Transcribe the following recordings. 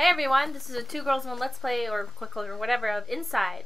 Hey everyone, this is a Two Girls One Let's Play or Quick Look or whatever of Inside.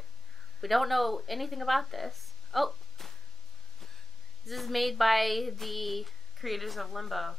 We don't know anything about this. Oh. This is made by the Creators of Limbo.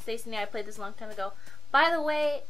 Stacy and I played this a long time ago. By the way,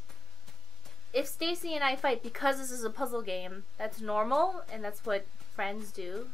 if Stacy and I fight because this is a puzzle game, that's normal and that's what friends do.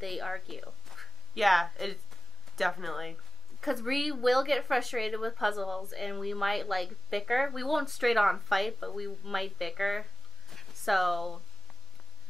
They argue. Yeah, it's definitely. Because we will get frustrated with puzzles and we might like bicker. We won't straight on fight, but we might bicker. So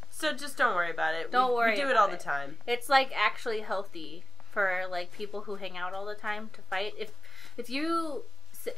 So just don't worry about it. Don't we, worry We do it all it. the time. it's like actually healthy for like people who hang out all the time to fight. If if you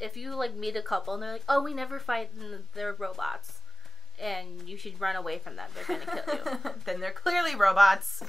if you like meet a couple and they're like, oh, we never fight and they're robots, and you should run away from them. They're gonna kill you. then they're clearly robots.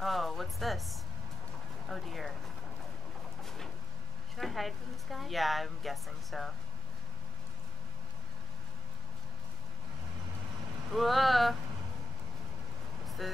Oh, what's this? Oh dear. I hide from this guy? Yeah, I'm guessing so. Whoa. So,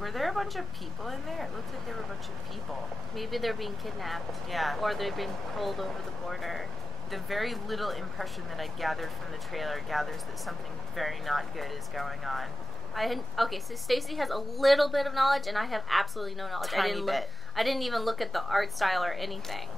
were there a bunch of people in there? It looked like there were a bunch of people. Maybe they're being kidnapped. Yeah. Or they're being pulled over the border. The very little impression that I gathered from the trailer gathers that something very not good is going on. I okay, so Stacy has a little bit of knowledge, and I have absolutely no knowledge. I Tiny didn't look. bit. I didn't even look at the art style or anything.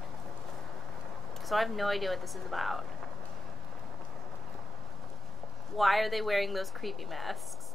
So I have no idea what this is about. Why are they wearing those creepy masks?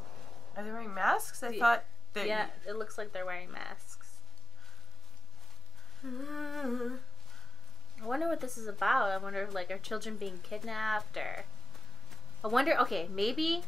Are they wearing masks? I Yeah. thought that. Yeah, it looks like they're wearing masks. I wonder what this is about. I wonder if like are children being kidnapped or I wonder okay, maybe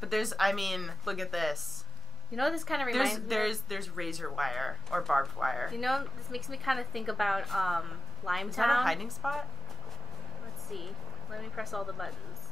But there's, I mean, look at this. You know this kind of reminds There's, me there's, there's razor wire or barbed wire. You know, this makes me kind of think about um, Limetown. Is that a hiding spot? Let's see. Let me press all the buttons.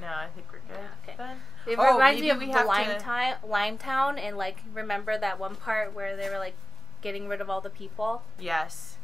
No, I think we're good. Okay. Then. It Oh, reminds me of we have to- Limetown, Limetown, and like remember that one part where they were like getting rid of all the people. Yes.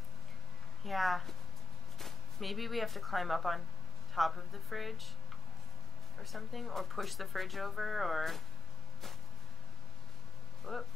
Yeah. Maybe we have to climb up on top of the fridge or something, or push the fridge over, or. Whoop.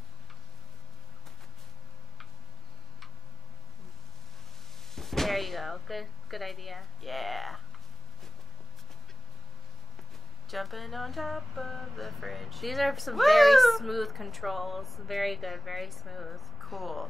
There you go. Good, good idea. Yeah. Jumping on top of the fridge. These are some Woo! very smooth controls. Very good, very smooth. Cool.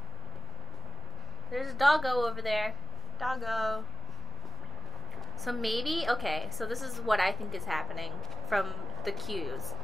There's a doggo over there. Doggo. So maybe okay. So this is what I think is happening from the cues,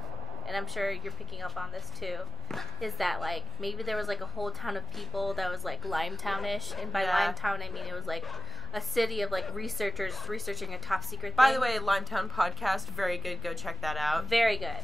and I'm sure you're picking up on this too. Is that like maybe there was like a whole town of people that was like Limetownish, and by Yeah. Limetown I mean it was like a city of like researchers researching a top secret. By the way, Limetown podcast, very good. Go check that out. very good,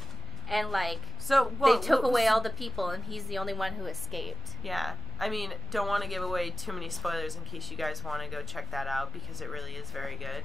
and like So well, they took away all the people, and he's the only one who escaped. Yeah, I mean, don't want to give away too many spoilers in case you guys want to go check that out because it really is very good.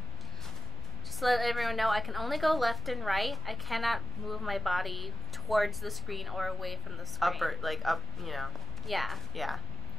Just let everyone know, I can only go left and right. I cannot move my body towards the screen or away from the screen. Upper, like up, you know, Yeah, yeah.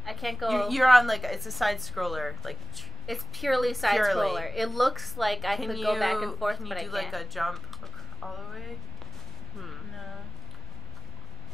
I can't go. You, you're on like it's a side scroller. Like, It's purely side Purely. scroller. It looks like I can could you go back and forth, Can you but I do can't. like a jump all the way? hmm. No.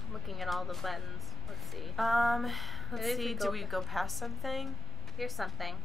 I'm looking at all the buttons. Let's see. Um, let's Maybe see. we do go we go past something? Here's something.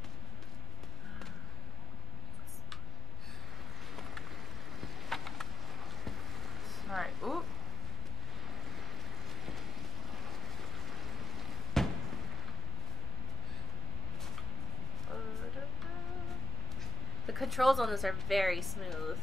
All right. Ooh. The controls on this are very smooth.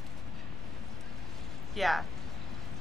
Yeah,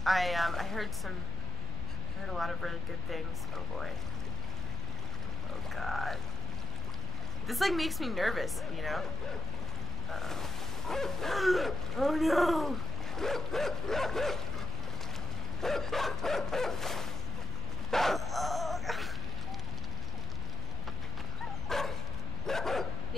I um I heard some, I heard a lot of really good things. Oh boy. Oh god. This like makes me nervous, you know. Uh-oh. oh no.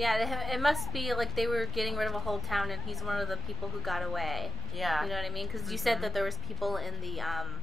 Yeah, they have, it must be like they were getting rid of a whole town, and he's one of the people who got away. Yeah. You know what I mean? Because you said Mhm. that there was people in the um.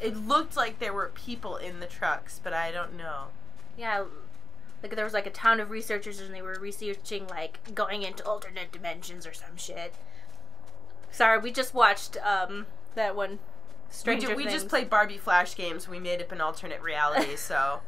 It looked like there were people in the trucks, but I don't know. Yeah, like there was like a town of researchers, and they were researching like going into alternate dimensions or some shit. Sorry, we just watched um that one We, Stranger ju- we Things. just played Barbie Flash games. We made up an alternate reality, so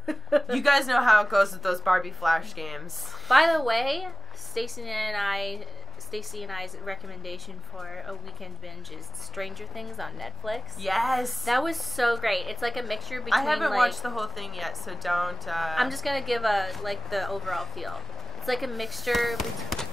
you guys know how it goes with those Barbie Flash games. By the way, Stacy and I, Stacy and I's recommendation for a weekend binge is Stranger Things on Netflix. Yes. That was so great. It's like a mixture between. I haven't like, watched the whole thing yet, so don't. Uh, I'm just gonna give a like the overall feel. It's like a mixture between.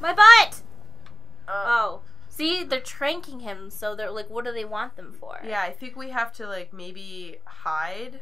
My butt. Uh, Oh, see, they're tranking him, so they're like, what do they want them for? Yeah, I think we have to like maybe hide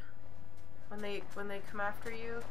when they when they come after you.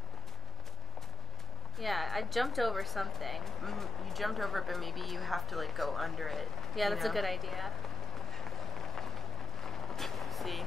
Yeah, I jumped over something. Mm, you jumped over it, but maybe you have to like go under it. Yeah, that's know? a good idea. See.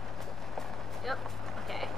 Yep. Okay.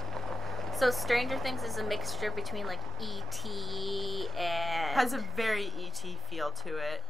So Stranger Things is a mixture between like E.T. and Has a very ET feel to it.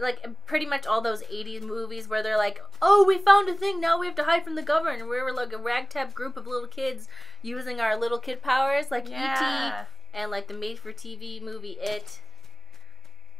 Like pretty much all those 80s movies where they're like, "Oh, we found a thing. Now we have to hide from the government." We were like a ragtag group of little kids using our little kid powers, like Yeah. E.T. and like the made-for-TV movie It.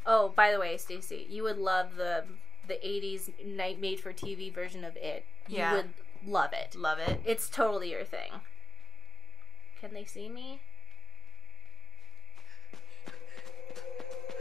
Oh, by the way, Stacy, you would love the the 80s night made-for-TV version of It. yeah. You would love it. Love it. It's totally your thing. Can they see me?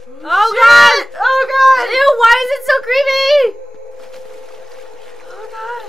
Oh Shit! Oh god! Ew, why is it so creepy? Oh god!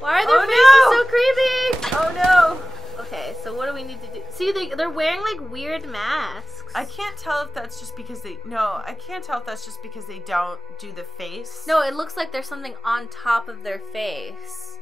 Why are their Oh, faces so creepy? Oh no! Okay, so what do we need to do? See, they, they're wearing like weird masks. I can't tell if that's just because they no. I can't tell if that's just because they don't do the face. No, it looks like there's something on top of their face.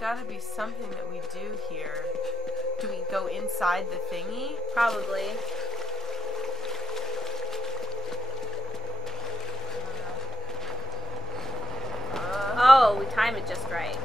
Got to be something that we do here. Do we go inside the thingy? Probably. Uh, Oh, we time it just right.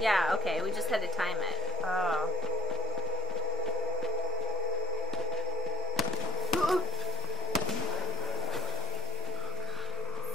Yeah, okay, we just had to time it. oh.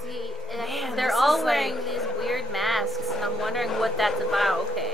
See, Man, they're all wearing like- these weird masks, and I'm wondering what that's about. Okay,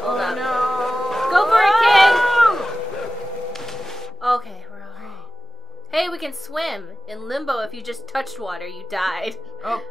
hold oh up. no! Go for it, kid! Oh! Okay, we're all right. Hey, we can swim in limbo. If you just touched water, you died. Oh,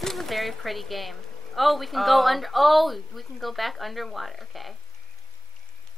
This is a very pretty game. Oh, we can go Oh. under. Oh, we can go back underwater. Okay.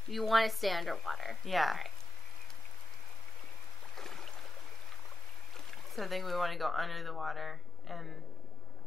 You want to stay underwater. yeah. Alright. So I think we want to go under the water and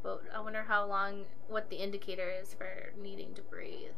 But I wonder how long, what the indicator is for needing to breathe.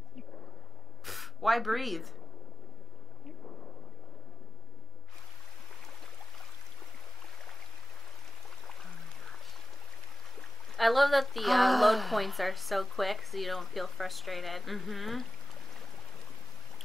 why breathe? I love that the uh, load points are so quick, so you don't feel frustrated. Mm-hmm.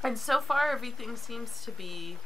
And so far, everything seems to be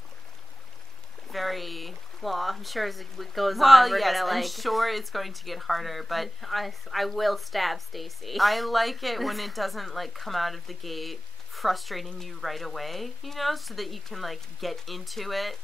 very Well, I'm sure as it goes well. on, we're yes, gonna I'm like. sure it's going to get harder, but I, I will stab Stacy. I like it when it doesn't like come out of the gate frustrating you right away, you know, so that you can like get into it.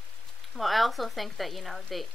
Well, I also think that you know they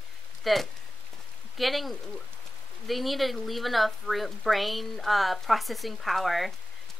that getting they need to leave enough brain uh, processing power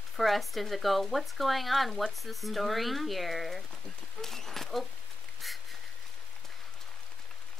for us to go. What's going on? What's the story Mhm. here? Oh,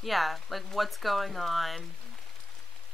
Yeah, like what's going on?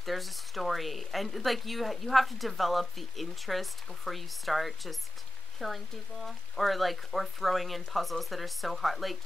There's a story, and like you you have to develop the interest before you start just killing people. or like or throwing in puzzles that are so hard like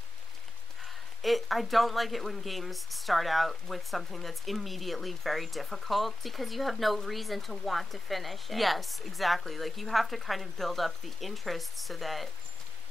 it i don't like it when games start out with something that's immediately very difficult Because you have no reason to want to finish it. yes exactly like you have to kind of build up the interest so that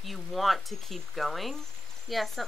you want to keep going Yeah. So,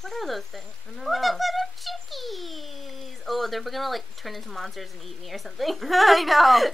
what are those things? i don't Oh, the little chickies! Oh, they're gonna like turn into monsters and eat me or something. I know.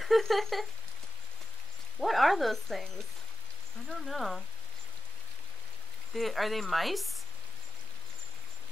what are those things? i don't know they, are they mice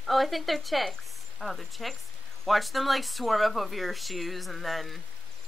Oh, I think they're chicks. oh they're chicks watch them like swarm up over your shoes and then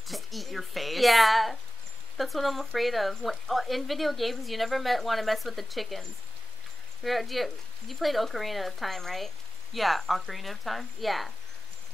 just eat your face Yeah, that's what I'm afraid of. When, oh, in video games, you never met, want to mess with the chickens. You, you played Ocarina of Time, right? yeah ocarina of time Yeah.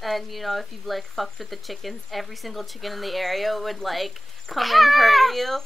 And you know, if you like fucked with the chickens, every single chicken in the area would like come and hurt you.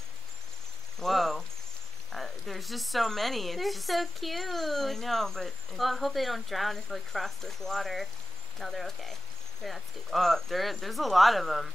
Whoa. Uh, there's just so many. It's They're just, so cute. I know, but Well, I hope they don't drown if they cross this water. No, they're okay. They're not stupid. uh, there there's a lot of them.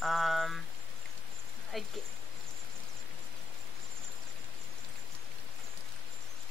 Um, I get...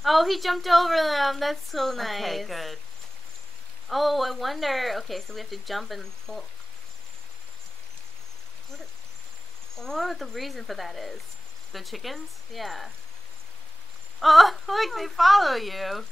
Oh, he jumped over them. That's so nice. okay, good. Oh, I wonder. Okay, so we have to jump and pull. What? I wonder what the reason for that is. The chickens? Yeah. Oh, like they oh. follow you.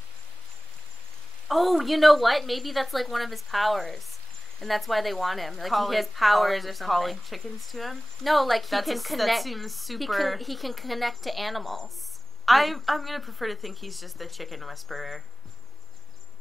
Oh, you know what? Maybe that's like one of his powers, and that's why they want him. Like Calling- he has powers calling- or something. Calling chickens to him. No, like he That's can a- that connect. seems He super. can he can connect to animals. I I'm gonna prefer to think he's just the chicken whisperer.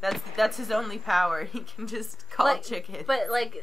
That's that's his only power. He can just call Like, chickens. But like,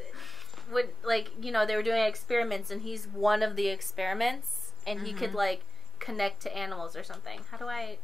when like you know they were doing experiments, and he's one of the experiments, and he could Mhm. like connect to animals or something. How do I?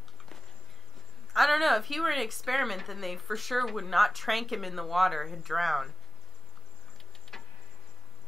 I don't know. If he were an experiment, then they for sure would not trank him in the water and drown.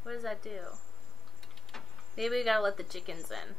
What does that do? Maybe we gotta let the chickens in.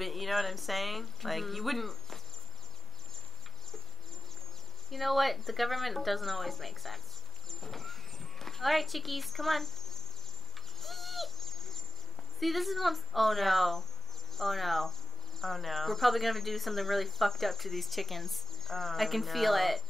But you know what I'm saying? Like Mhm. you wouldn't. You know what? The government doesn't always make sense. Alright, chickies, come on. See, this is what I'm. Oh no. Oh no. Oh no. We're probably gonna do something really fucked up to these chickens. Oh, I can no. feel it.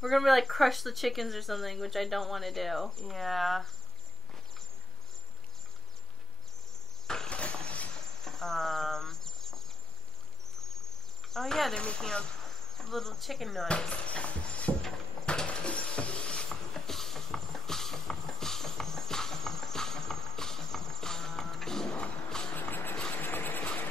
We're gonna be like crush the chickens or something, which I don't want to do. Yeah. Um. Oh yeah, they're making a little chicken noise.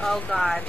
Oh god.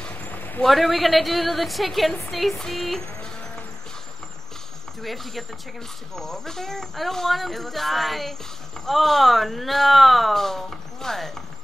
What are we gonna do to the chickens, Stacy? Um, do we have to get the chickens to go over there? I don't want them It to die. Oh no. What?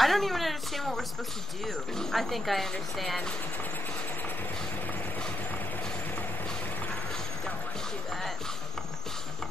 I don't even understand what we're supposed to do. I think I understand. Don't want to do that.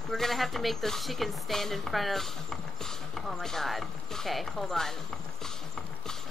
We're gonna have to make those chickens stand in front of. Oh my god. Okay, hold on.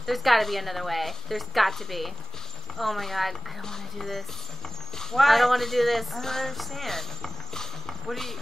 There's gotta be another way. There's got to be. Oh my god, I don't want to do this. Why? I don't want to do this. I don't understand. What do you?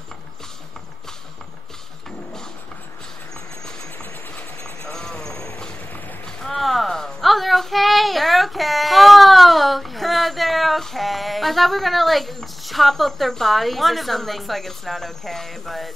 Oh. Oh. They're okay. They're okay. oh, okay. They're okay. I thought we were gonna like chop up their bodies one or of them something. looks like it's not okay, but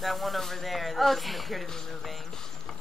that one over there that Okay. doesn't appear to be moving.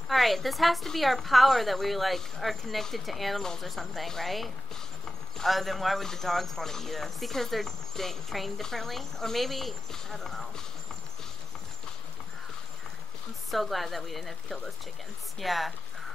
All right, this has to be our power that we like are connected to animals or something, right? Uh, then why would the dogs want to eat us? Because they're trained differently, or maybe I don't know. I'm so glad that we didn't have to kill those chickens. yeah,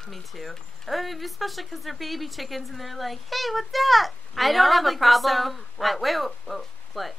me too. I mean, especially because they're baby chickens and they're like, "Hey, what's that?" You I don't have a Like, they're problem- So, wait, wait, wait, wait, What?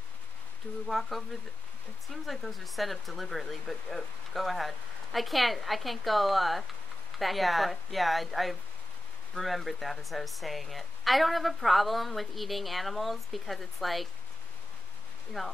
do we walk over the? It seems like those are set up deliberately, but uh, go ahead. I can't. I can't go uh, back yeah, and forth. yeah, I, I remembered that as I was saying it. I don't have a problem with eating animals because it's like, you know,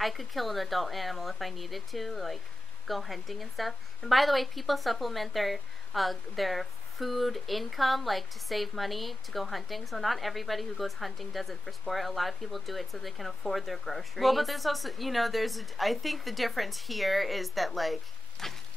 I could kill an adult animal if I needed to, like go hunting and stuff. And by the way, people supplement their uh, their food income like to save money to go hunting. So not everybody who goes hunting does it for sport. A lot of people do it so they can afford their groceries. Well, but there's also, you know, there's. A, I think the difference here is that like.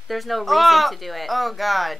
there's no reason oh, to do it. Oh God.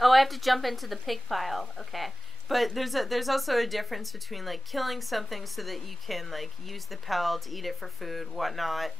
Oh, I have to jump into the pig pile. Okay. But there's a there's also a difference between like killing something so that you can like use the pelt, eat it for food, whatnot.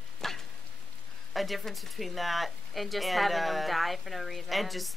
A difference between that And just And, having uh, them die for no reason. and just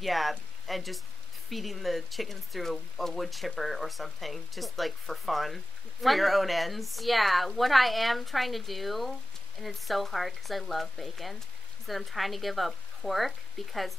yeah, and just feeding the chickens through a, a wood chipper or something, just like for fun, for One- your own ends. Yeah, what I am trying to do, and it's so hard because I love bacon, is that I'm trying to give up pork because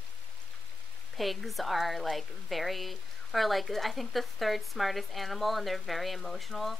pigs are like very, or like I think the third smartest animal, and they're very emotional.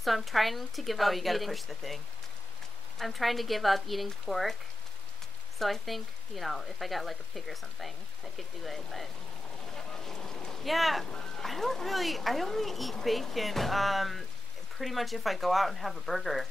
So I'm trying to give Oh, up Oh, you gotta eating. push the thing. I'm trying to give up eating pork. So I think you know if I got like a pig or something, I could do it. But Yeah, I don't really. I only eat bacon. Um, pretty much if I go out and have a burger.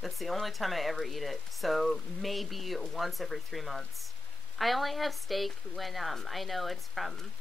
That's the only time I ever eat it. So maybe once every three months. I only have steak when um I know it's from.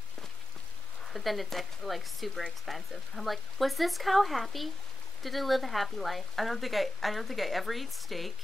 But then it's like super expensive. I'm like, was this cow happy? Did it live a happy life? I don't think I I don't think I ever eat steak.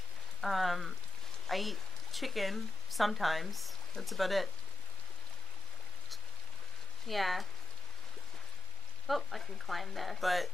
Um, I eat chicken sometimes. That's about it. Yeah. Oh, I can climb this. But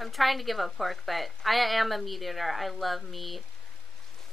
I'm trying to give up pork, but I am a meat eater. I love meat.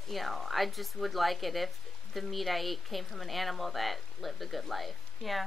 You know, I just would like it if the meat I ate came from an animal that lived a good life. yeah.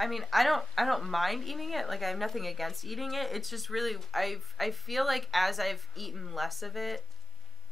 I mean, I don't I don't mind eating it. Like I have nothing against eating it. It's just really I I feel like as I've eaten less of it,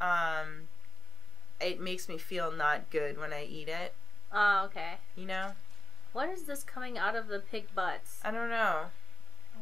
um it makes me feel not good when I eat it, Oh, okay. you know? What is this coming out of the pig butts? I don't know.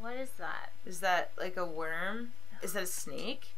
What is that? Is that like a worm? Is that a snake?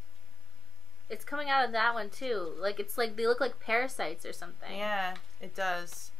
It's coming out of that one too. Like it's like they look like parasites or something. Yeah, it does.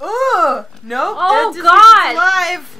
Oh no! Oh, God! Live.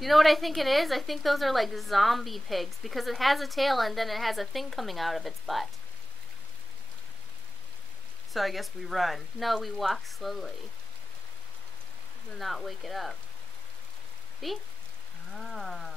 You know what I think it is? I think those are like zombie pigs because it has a tail and then it has a thing coming out of its butt. So I guess we run. No, we walk slowly. To not wake it up. See? Ah.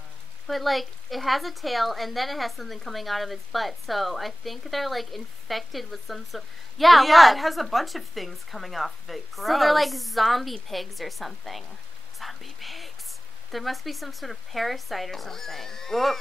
But like it has a tail and then it has something coming out of its butt. So I think they're like infected with some sort. Yeah, yeah, look. it has a bunch of things coming off of it. Gross. so they're like zombie pigs or something. zombie pigs. There must be some sort of parasite or something. Whoop.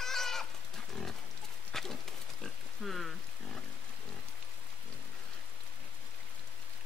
Hmm.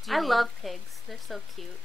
I need- love pigs. They're so cute.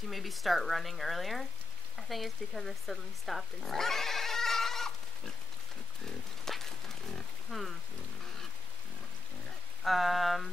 Do you maybe start running earlier? I think it's because I suddenly stopped and said, Hmm. Um.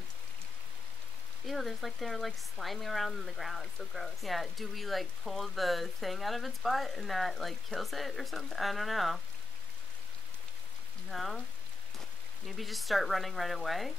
Ew, there's like they're like sliming around in the ground. It's so gross. Yeah. Do we like pull the thing out of its butt and that like kills it or something? I don't know. No. Maybe just start running right away.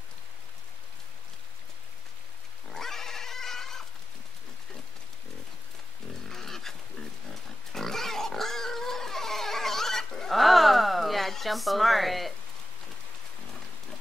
Oh, yeah, jump over it.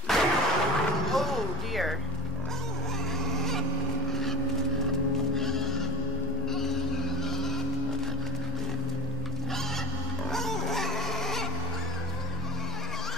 Oh dear.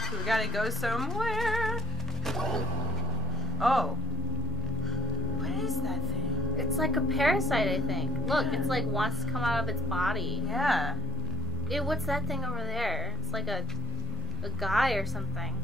So we gotta go somewhere. Oh. What is that thing? It's like a parasite, I think. Look, it's like wants to come out of its body. Yeah. Ew, what's that thing over there? It's like a a guy or something.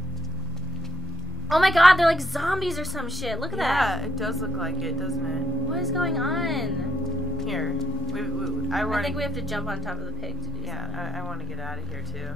Oh my god, they're like zombies or some shit. Look at Yeah, that. Yeah, it does look like it, doesn't it? What is going on? Here. We, we, I want I think we have to jump on top of the pig to do Yeah, something. I, I want to get out of here too.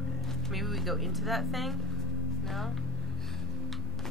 Maybe we go into that thing. No?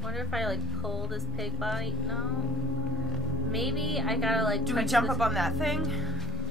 wonder if I like pull this pig body. No? Maybe I gotta like. Do we jump up on that thing?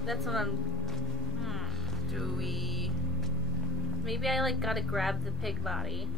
That's what I'm. Hmm. Do we? Maybe I like gotta grab the pig body.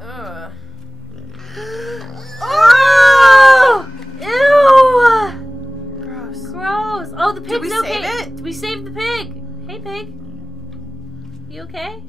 Ugh. Oh! Ew! Gross. Gross. Oh, the pig's Did we okay. save it? We saved the pig. Hey, pig. You okay?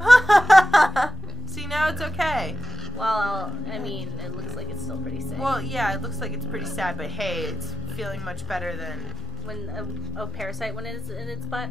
See now it's okay. Well, I mean, it looks like it's still pretty sick. Well, yeah, it looks like it's pretty sad, but hey, it's feeling much better than. When a, a parasite when it's in its butt.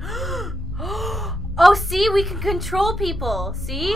Oh, see, we can control people. See,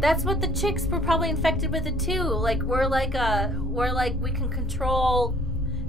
that's what the chicks were probably infected with it too. Like we're like uh we're like we can control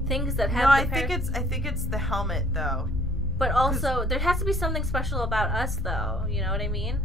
things that have. no, I think it's I think it's the helmet though. But also, there has to be something special about us, though. You know what I mean?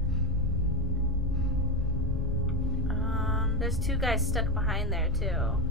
Um, There's two guys stuck behind there too.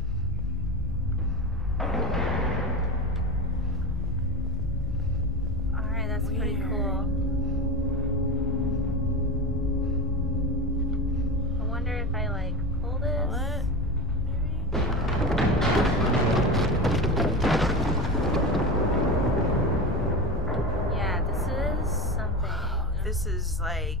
This is like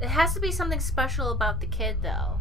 It has to be something special about the kid, though.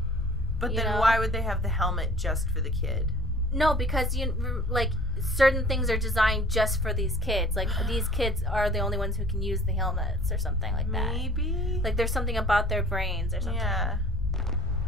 But then know? why would they have the helmet just for the kid? No, because you like certain things are designed just for these kids. Like these kids are the only ones who can use the helmets or something like that. Maybe. Like there's something about their brains or something. yeah.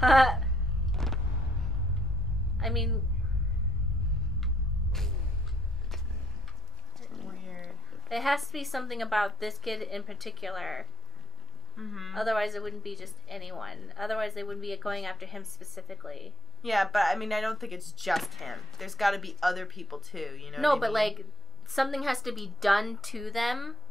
I mean, Weird. It has to be something about this kid in particular. hmm Otherwise, it wouldn't be just anyone. Otherwise, they wouldn't be going after him specifically. Yeah, but I mean, I don't think it's just him. There's got to be other people too. You know. no, but mean? like something has to be done to them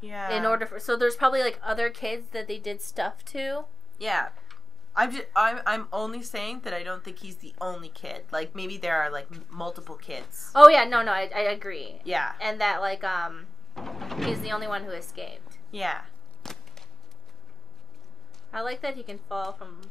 Yeah. in order for. So there's probably like other kids that they did stuff to. Yeah. I'm just I'm I'm only saying that I don't think he's the only kid. Like maybe there are like m- multiple kids. Oh yeah, no, no, I, I agree. Yeah. And that like um, he's the only one who escaped. Yeah. I like that he can fall from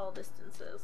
all distances.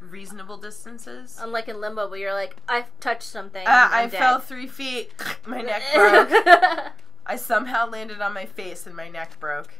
Reasonable distances. Unlike in Limbo, where you're like, I've touched something. Uh, I'm dead. fell three feet. my neck broke. I somehow landed on my face and my neck broke.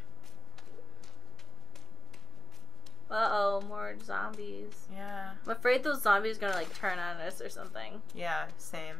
uh oh, more zombies. Yeah. I'm afraid those zombies are gonna like turn on us or something. Yeah. Same.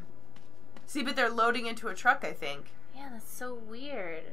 See, but they're loading into a truck. I think. Yeah, that's so weird.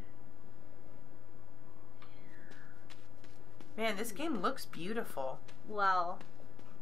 Man, this game looks beautiful. Well,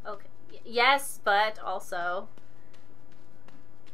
okay. Y- yes, but also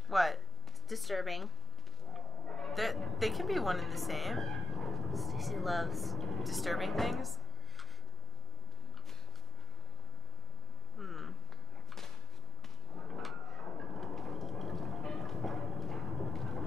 What? disturbing. They they can be one and the same. Stacy loves. Disturbing things. Hmm.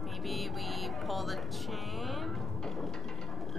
Maybe we pull the chain.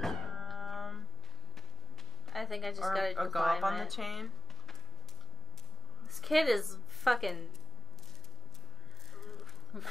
Um, I think I just or, gotta or go up on it. the chain. This kid is fucking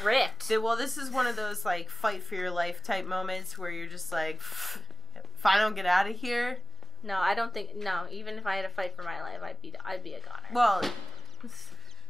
ripped. Well, this is one of those like fight for your life type moments where you're just like, if I don't get out of here, No, I don't think. No, even if I had to fight for my life, I'd be. I'd be a goner. well,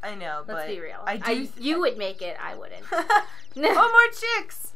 I know, Let's but be real. I do. th- you would make it. I wouldn't. oh, more chicks.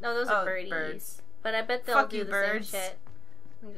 No, those are Oh, birdies. birds. But I bet they'll Fuck do the birds. same shit.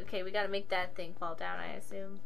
Okay, we gotta make that thing fall down. I assume.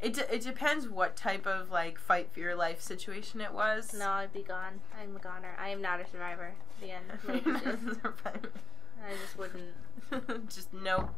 It, de- it depends what type of like fight for your life situation it was. No, I'd be gone. I'm a goner. I am not a survivor. The end. Like, just- I just wouldn't. just nope.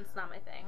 It's not my thing.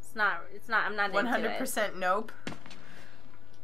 It's not. It's not. I'm not One hundred percent nope.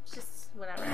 It's just whatever.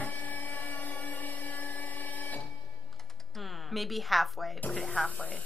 Hmm. Maybe halfway. Put it halfway.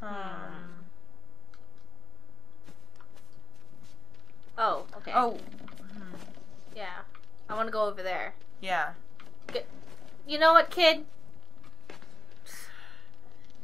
Hmm. Oh. Okay. Oh, Yeah. I want to go over there. yeah. You know what, kid?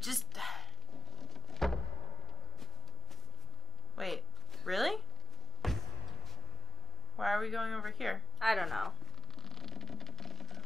Just. Wait, really? Why are we going over here? I don't know.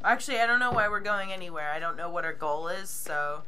Actually, I don't know why we're going anywhere. I don't know what our goal is, so.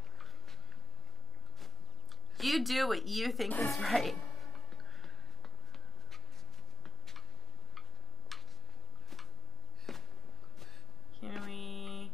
You do what you think is right. Can we.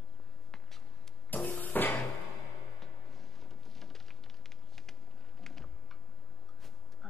Uh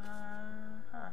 huh.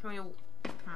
Can we. Hmm.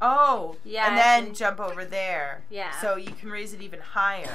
Oh, Yeah, and then jump over there. Yeah. So you can raise it even higher.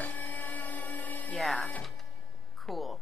Yeah. Cool.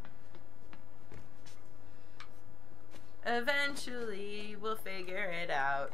Eventually, we'll figure it out.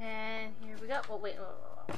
And here we go. Oh wait. Oh, oh, oh.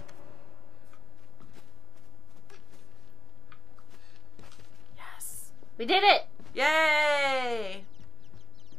Yes. We did it. Yay!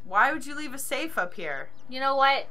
Why would you leave a safe up here? You know what?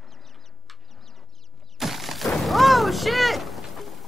Oh shit!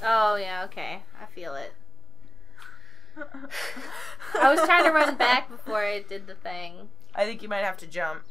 Oh yeah. Okay. I feel it. I was trying to run back before it did the thing. I think you might have to jump.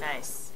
Nice.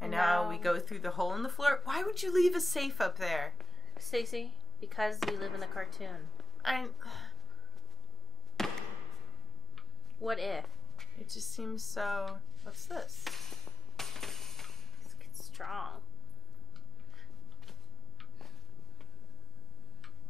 And now we um, go through the hole in the floor. Why would you leave a safe up there? Stacy, because we live in a cartoon. I. What if? It just seems so. What's this? Get strong.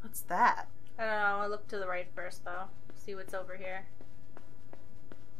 What's that? I don't know. I'll look to the right first, though. See what's over here.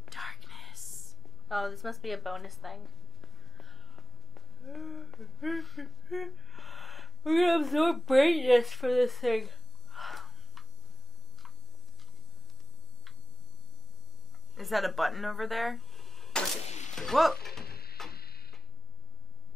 Darkness. Oh, this must be a bonus thing. We're gonna absorb brightness for this thing. Is that a button over there? Look Whoa.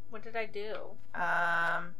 What did I do? Um.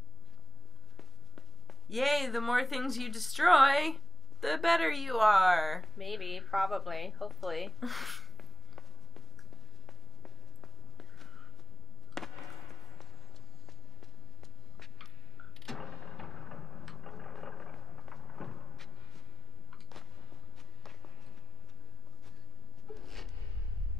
Yay! The more things you destroy, the better you are. Maybe, probably, hopefully.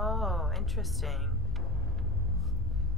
Oh, interesting.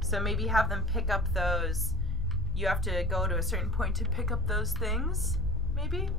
So maybe have them pick up those. You have to go to a certain point to pick up those things. Maybe.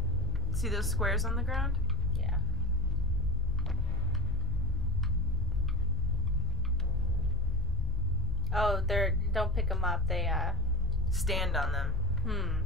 See those squares on the ground? Yeah. Oh, they're don't pick them up. They uh Stand on them. hmm.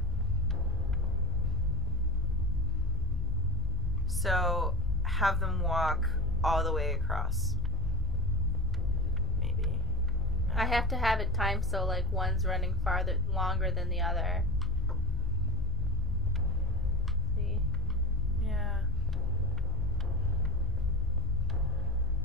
So have them walk all the way across. Maybe. I have to have it timed so like one's running farther longer than the other. See? Yeah.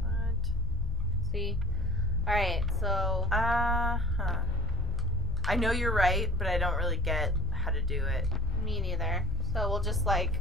What? See? Alright, so Uh huh. I know you're right, but I don't really get how to do it. me neither. So we'll just like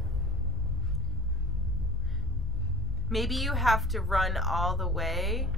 Maybe you have to run all the way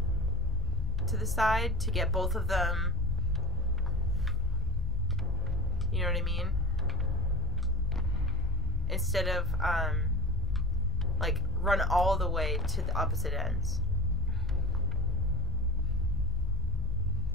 to the side to get both of them. You know what I mean? Instead of um like run all the way to the opposite ends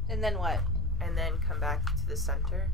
and then what? and then come back to the center.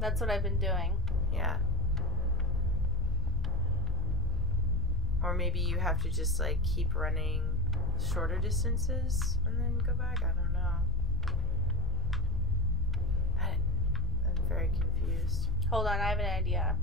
That's what I've been doing. Yeah. Or maybe you have to just like keep running shorter distances and then go back. I don't know. I, I'm very confused. Hold on, I have an idea.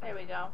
There we go.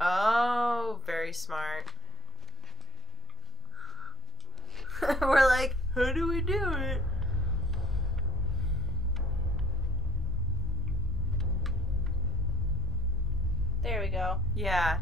Oh, very smart. We're like, how do we do it? There we go. Yeah.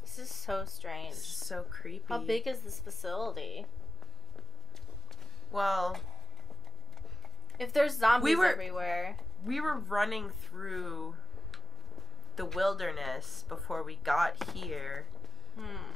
This is so strange. This is so creepy. How big is this facility? Well, If there's zombies were- everywhere. we were running through the wilderness before we got here. Hmm.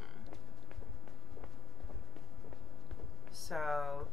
So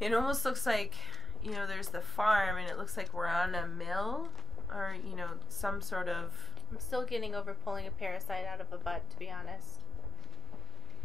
it almost looks like, you know, there's the farm and it looks like we're on a mill or, you know, some sort of I'm still getting over pulling a parasite out of a butt, to be honest.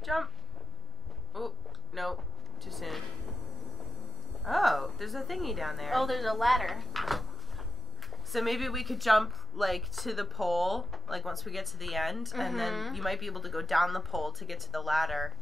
jump. Oh, no, too soon. Oh, there's a thingy down there. Oh, there's a ladder. So maybe we could jump like to the pole, like once we get to the end, and then Mhm. you might be able to go down the pole to get to the ladder.